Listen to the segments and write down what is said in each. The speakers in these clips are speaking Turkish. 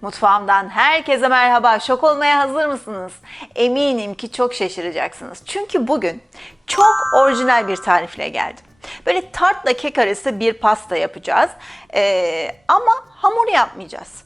Mutfağımdan herkese merhaba. Şok olmaya hazır mısınız? Eminim ki çok şaşıracaksınız. Çünkü bugün çok orijinal bir tarifle geldim. Böyle tartla kek arası bir pasta yapacağız. Ee, ama hamur yapmayacağız.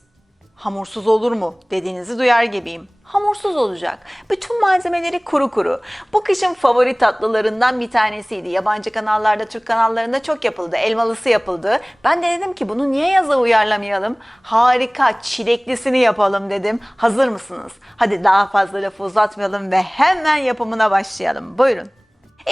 Hamursuz olur mu dediğinizi duyar gibiyim. Hamursuz olacak. Bütün malzemeleri kuru kuru. Bu kışın favori tatlılarından bir tanesiydi. Yabancı kanallarda, Türk kanallarında çok yapıldı. Elmalısı yapıldı. Ben de dedim ki bunu niye yaza uyarlamayalım? Harika, çileklisini yapalım dedim. Hazır mısınız? Hadi daha fazla lafı uzatmayalım ve hemen yapımına başlayalım. Buyurun.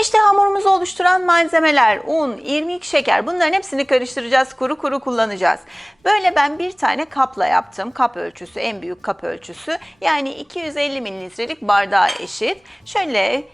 İşte hamurumuzu oluşturan malzemeler, un, irmik, şeker bunların hepsini karıştıracağız, kuru kuru kullanacağız. Böyle ben bir tane kapla yaptım. Kap ölçüsü, en büyük kap ölçüsü. Yani 250 mililitrelik bardağa eşit. Şöyle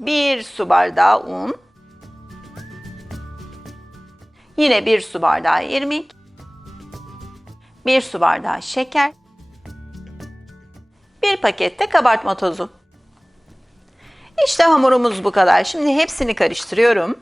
bir su bardağı un. Yine bir su bardağı irmik. Bir su bardağı şeker. Bir pakette kabartma tozu. İşte hamurumuz bu kadar. Şimdi hepsini karıştırıyorum.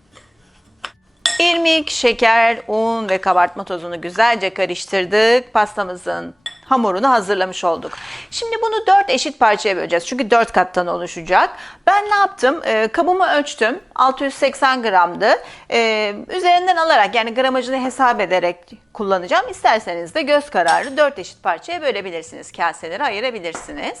İrmik, şeker, un ve kabartma tozunu güzelce karıştırdık. Pastamızın hamurunu hazırlamış olduk. Şimdi bunu 4 eşit parçaya böleceğiz. Çünkü 4 kattan oluşacak. Ben ne yaptım? Ee, kabımı ölçtüm. 680 gramdı. Ee, üzerinden alarak yani gramajını hesap ederek kullanacağım. İsterseniz de göz kararı 4 eşit parçaya bölebilirsiniz. Kaseleri ayırabilirsiniz.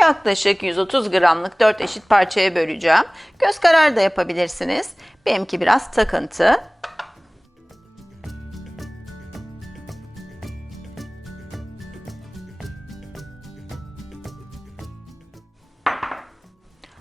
Yaklaşık 130 gramlık 4 eşit parçaya böleceğim. Göz kararı da yapabilirsiniz. Benimki biraz takıntı.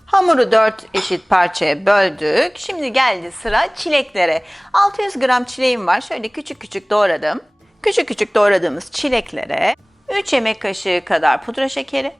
Hamuru 4 eşit parçaya böldük. Şimdi geldi sıra çileklere. 600 gram çileğim var. Şöyle küçük küçük doğradım. Küçük küçük doğradığımız çileklere 3 yemek kaşığı kadar pudra şekeri,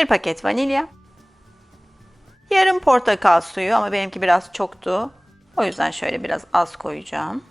Bir paket vanilya. Yarım portakal suyu ama benimki biraz çoktu. O yüzden şöyle biraz az koyacağım.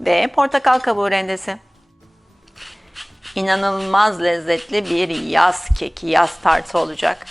Ve portakal kabuğu rendesi. İnanılmaz lezzetli bir yaz keki, yaz tartı olacak.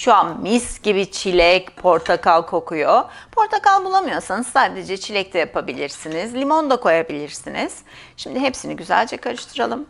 Şu an mis gibi çilek, portakal kokuyor. Portakal bulamıyorsanız sadece çilek de yapabilirsiniz. Limon da koyabilirsiniz. Şimdi hepsini güzelce karıştıralım.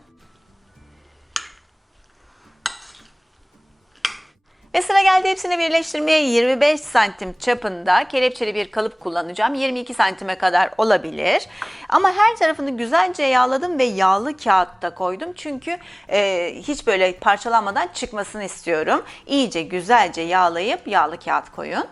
Geldi hepsini birleştirmeye 25 santim çapında kelepçeli bir kalıp kullanacağım. 22 santime kadar olabilir. Ama her tarafını güzelce yağladım ve yağlı kağıtta koydum. Çünkü e, hiç böyle parçalanmadan çıkmasını istiyorum. İyice güzelce yağlayıp yağlı kağıt koyun.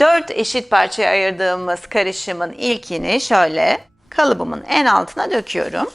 4 eşit parçaya ayırdığımız karışımın ilkini şöyle kalıbımın en altına döküyorum.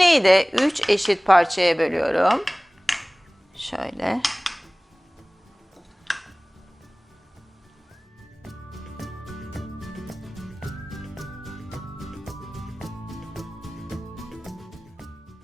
Çileği de 3 eşit parçaya bölüyorum. Şöyle.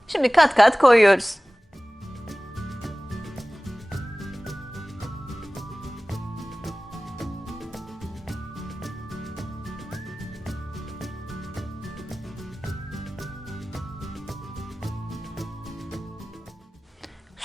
Şimdi kat kat koyuyoruz.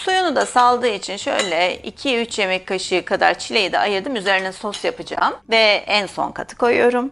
Suyunu da saldığı için şöyle 2-3 yemek kaşığı kadar çileği de ayırdım. Üzerine sos yapacağım. Ve en son katı koyuyorum.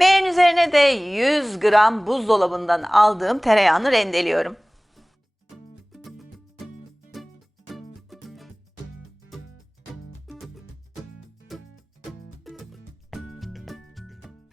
Ve en üzerine de 100 gram buzdolabından aldığım tereyağını rendeliyorum.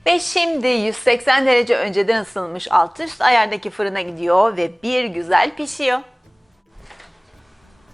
Ve şimdi 180 derece önceden ısınmış alt üst ayardaki fırına gidiyor ve bir güzel pişiyor.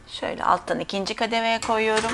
Şöyle alttan ikinci kademeye koyuyorum.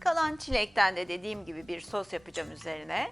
Kalan çilekten de dediğim gibi bir sos yapacağım üzerine.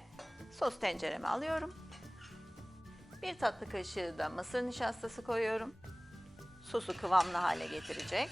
Sos tencereme alıyorum. Bir tatlı kaşığı da mısır nişastası koyuyorum. Sosu kıvamlı hale getirecek.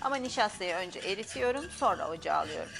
Ama nişastayı önce eritiyorum, sonra ocağa alıyorum.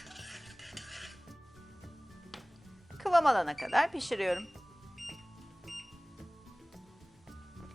Kıvam alana kadar pişiriyorum.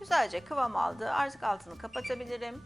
Güzelce kıvam aldı. Artık altını kapatabilirim.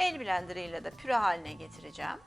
El blenderıyla da püre haline getireceğim.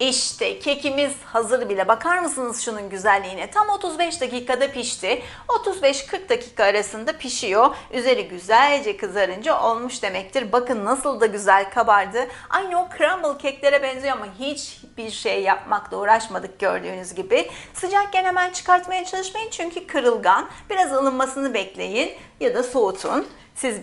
İşte kekimiz hazır bile. Bakar mısınız şunun güzelliğine? Tam 35 dakikada pişti. 35-40 dakika arasında pişiyor. Üzeri güzelce kızarınca olmuş demektir. Bakın nasıl da güzel kabardı. Aynı o crumble keklere benziyor ama hiçbir şey yapmakla uğraşmadık gördüğünüz gibi. Sıcakken hemen çıkartmaya çalışmayın çünkü kırılgan. Biraz ılınmasını bekleyin ya da soğutun. Siz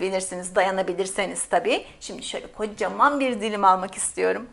bilirsiniz dayanabilirseniz tabii. Şimdi şöyle kocaman bir dilim almak istiyorum.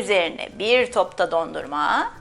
Üzerine bir topta dondurma.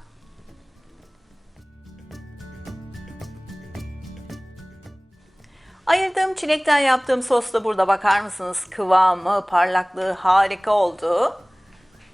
Ayırdığım çilekten yaptığım sos da burada bakar mısınız? Kıvamı, parlaklığı harika oldu.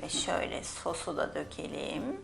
Ve şöyle sosu da dökelim.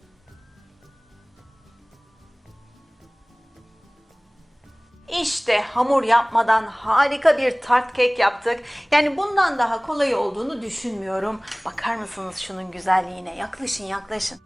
İşte hamur yapmadan harika bir tart kek yaptık. Yani bundan daha kolay olduğunu düşünmüyorum. Bakar mısınız şunun güzelliğine? Yaklaşın yaklaşın.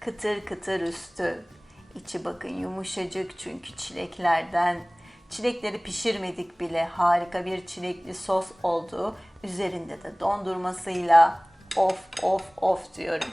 Kıtır kıtır üstü. İçi bakın yumuşacık çünkü çileklerden. Çilekleri pişirmedik bile. Harika bir çilekli sos oldu. Üzerinde de dondurmasıyla of of of diyorum.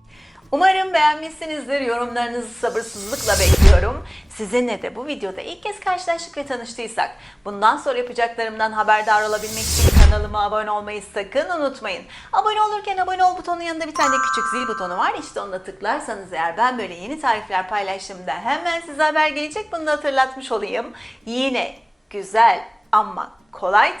Umarım beğenmişsinizdir. Yorumlarınızı sabırsızlıkla bekliyorum. Sizinle de bu videoda ilk kez karşılaştık ve tanıştıysak bundan sonra yapacaklarımdan haberdar olabilmek için kanalıma abone olmayı sakın unutmayın. Abone olurken abone ol butonun yanında bir tane küçük zil butonu var. İşte ona tıklarsanız eğer ben böyle yeni tarifler paylaştığımda hemen size haber gelecek. Bunu da hatırlatmış olayım. Yine güzel ama kolay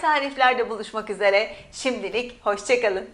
tariflerde buluşmak üzere. Şimdilik hoşçakalın.